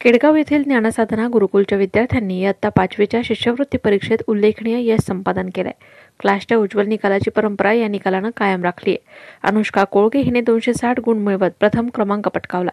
केडगाव येथील ज्ञानसाधना गुरुकुलच्या विद्यार्थ्यांनी इयत्ता पाचवीच्या शिष्यवृत्ती परीक्षेत उल्लेखनीय यश संपादन केलंय. क्लासच्या उज्ज्वल निकालाची परंपरा या निकालानं कायम राखली आहे अनुष्का कोळगे हिने दोनशे साठ गुण मिळवत प्रथम क्रमांक पटकावला.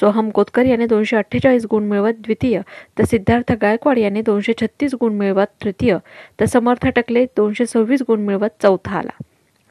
सोहम कोतकर याने दोनशे अठ्ठेचाळीस गुण मिळवत द्वितीय तर सिद्धार्थ गायकवाड याने दोनशे छत्तीस गुण मिळवत तृतीय तर समर्थ टकले दोनशे सव्वीस गुण मिळवत चौथा आला.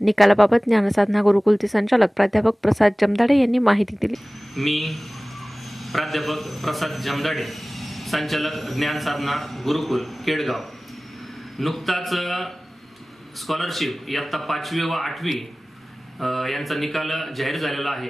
निकालाबाबत ज्ञानसाधना गुरुकुलचे संचालक प्राध्यापक प्रसाद जमदाडे यांनी माहिती दिली. मी प्राध्यापक प्रसाद जमदाडे संचालक ज्ञान साधना गुरुकुल केडगाव. नुकताच स्कॉलरशिप इयत्ता पाचवी व आठवी यांचा निकाल जाहीर झालेला आहे.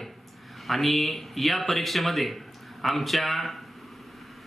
आणि या परीक्षेमध्ये आमच्या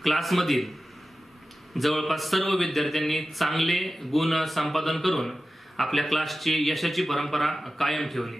क्लासमधील जवळपास सर्व विद्यार्थ्यांनी चांगले गुण संपादन करून आपल्या क्लासची यशाची परंपरा कायम ठेवली.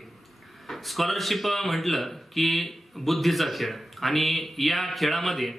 स्कॉलरशिप म्हटलं की बुद्धीचा खेळ. आणि या खेळामध्ये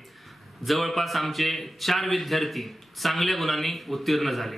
जवळपास आमचे चार विद्यार्थी चांगल्या गुणांनी उत्तीर्ण झाले.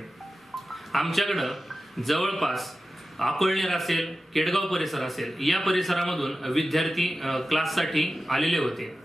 आमच्याकडं जवळपास अकोळनेर असेल केडगाव परिसर असेल या परिसरामधून विद्यार्थी क्लाससाठी आलेले होते.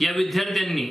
या विद्यार्थ्यांनी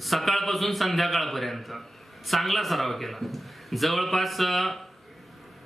सकाळपासून संध्याकाळपर्यंत चांगला सराव केला. जवळपास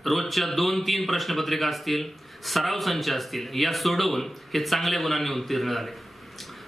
रोजच्या दोन तीन प्रश्नपत्रिका असतील सराव संच असतील या सोडवून हे चांगल्या गुणांनी उत्तीर्ण झाले.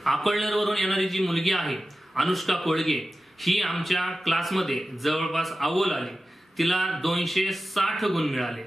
अकोळनेरवरून येणारी जी मुलगी आहे अनुष्का कोळगे ही आमच्या क्लासमध्ये जवळपास अव्वल आली. तिला दोनशे साठ गुण मिळाले.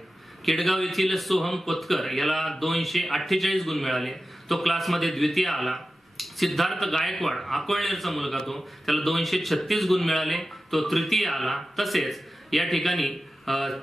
केडगाव येथील सोहम कोतकर याला दोनशे अठ्ठेचाळीस गुण मिळाले. तो क्लासमध्ये द्वितीय आला. सिद्धार्थ गायकवाड अकोळनेरचा मुलगा तो त्याला दोनशे छत्तीस गुण मिळाले. तो तृतीय आला. तसेच या ठिकाणी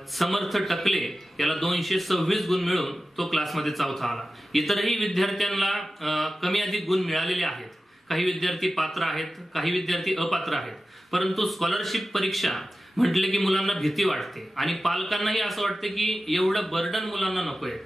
समर्थ टकले याला दोनशे सव्वीस गुण मिळून तो क्लासमध्ये चौथा आला. इतरही विद्यार्थ्यांना कमी अधिक गुण मिळालेले आहेत. काही विद्यार्थी पात्र आहेत काही विद्यार्थी अपात्र आहेत. परंतु स्कॉलरशिप परीक्षा म्हटले की मुलांना भीती वाटते आणि पालकांनाही असं वाटते की एवढं बर्डन मुलांना नकोय.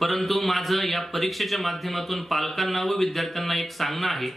परंतु माझं या परीक्षेच्या माध्यमातून पालकांना व विद्यार्थ्यांना एक सांगणं आहे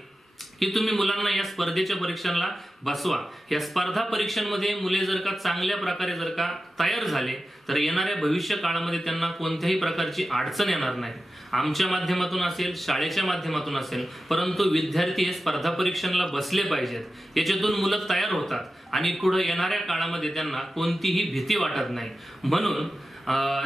की तुम्ही मुलांना या स्पर्धेच्या परीक्षांना बसवा. या स्पर्धा परीक्षांमध्ये मुले जर का चांगल्या प्रकारे जर का तयार झाले तर येणाऱ्या भविष्य काळामध्ये त्यांना कोणत्याही प्रकारची अडचण येणार नाही. आमच्या माध्यमातून असेल शाळेच्या माध्यमातून असेल परंतु विद्यार्थी हे स्पर्धा परीक्षांना बसले पाहिजेत. याच्यातून मुलं तयार होतात आणि पुढे येणाऱ्या काळामध्ये त्यांना कोणतीही भीती वाटत नाही. म्हणून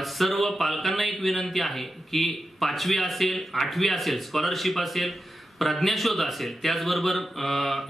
सर्व पालकांना एक विनंती आहे की पाचवी असेल आठवी असेल स्कॉलरशिप असेल प्रज्ञाशोध असेल त्याचबरोबर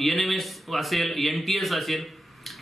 एन एम एस असेल एन टी एस असेल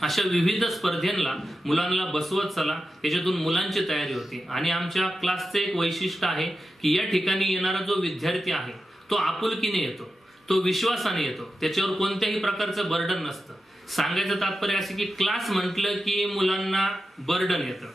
अशा विविध स्पर्धेला मुलांना बसवत चला याच्यातून मुलांची तयारी होते. आणि आमच्या क्लासचं एक वैशिष्ट्य आहे की या ठिकाणी येणारा जो विद्यार्थी आहे तो आपुलकीने येतो तो विश्वासाने येतो. त्याच्यावर कोणत्याही प्रकारचं बर्डन नसतं. सांगायचं तात्पर्य असं की क्लास म्हटलं की मुलांना बर्डन येतं.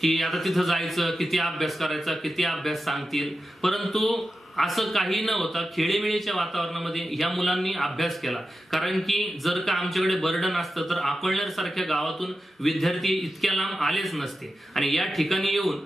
की आता तिथं जायचं किती अभ्यास करायचा किती अभ्यास सांगतील. परंतु असं काही न होता खेळीमेळीच्या वातावरणामध्ये या मुलांनी अभ्यास केला. कारण की जर का आमच्याकडे बर्डन असतं तर आपण सारख्या गावातून विद्यार्थी इतक्या लांब आलेच नसते. आणि या ठिकाणी येऊन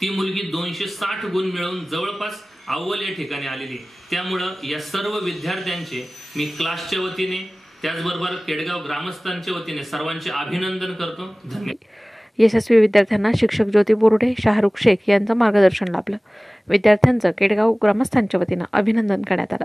ती मुलगी दोनशे साठ गुण मिळवून जवळपास अव्वल या ठिकाणी आलेली त्यामुळं या सर्व विद्यार्थ्यांचे मी क्लासच्या वतीने त्याचबरोबर केडगाव ग्रामस्थांच्या वतीने सर्वांचे अभिनंदन करतो. धन्यवाद. यशस्वी विद्यार्थ्यांना शिक्षक ज्योती बोर्डे शाहरुख शेख यांचं मार्गदर्शन लाभलं. विद्यार्थ्यांचं केडगाव ग्रामस्थांच्या वतीनं अभिनंदन करण्यात आलं.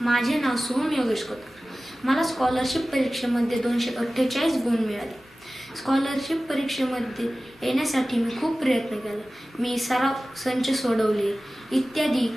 माझे नाव सोहम योगेश कोतकर मला स्कॉलरशिप परीक्षेमध्ये दोनशे अठ्ठेचाळीस गुण मिळाले. स्कॉलरशिप परीक्षेमध्ये येण्यासाठी मी खूप प्रयत्न केला. मी सराव संच सोडवले इत्यादी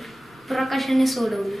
प्रकाशने सोडवले.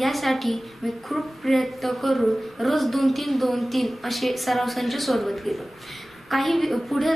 यासाठी मी खूप प्रयत्न करून रोज दोन तीन दोन तीन असे सराव संच सोडवत गेलो. काही पुढे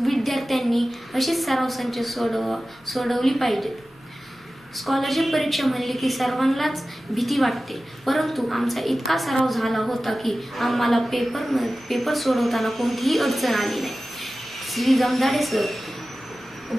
विद्यार्थ्यांनी अशीच सराव संच सोडव सोडवली पाहिजेत स्कॉलरशिप परीक्षा म्हणली की सर्वांनाच भीती वाटते. परंतु आमचा इतका सराव झाला होता की आम्हाला पेपर पेपर सोडवताना कोणतीही अडचण आली नाही. Shri Jamdade sir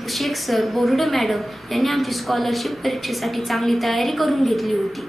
Shaikh sir Borude madam यांनी आमची स्कॉलरशिप परीक्षेसाठी चांगली तयारी करून घेतली होती.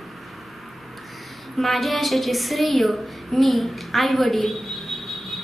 माझ्या यशाचे श्रेय मी आई वडील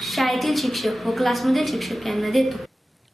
शाळेतील शिक्षक व क्लासमधील शिक्षक यांना देतो.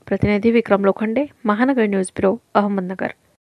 प्रतिनिधी विक्रम लोखंडे महानगर न्यूज ब्युरो अहमदनगर.